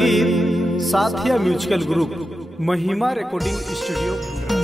Saathiya musical group Mahima recording studio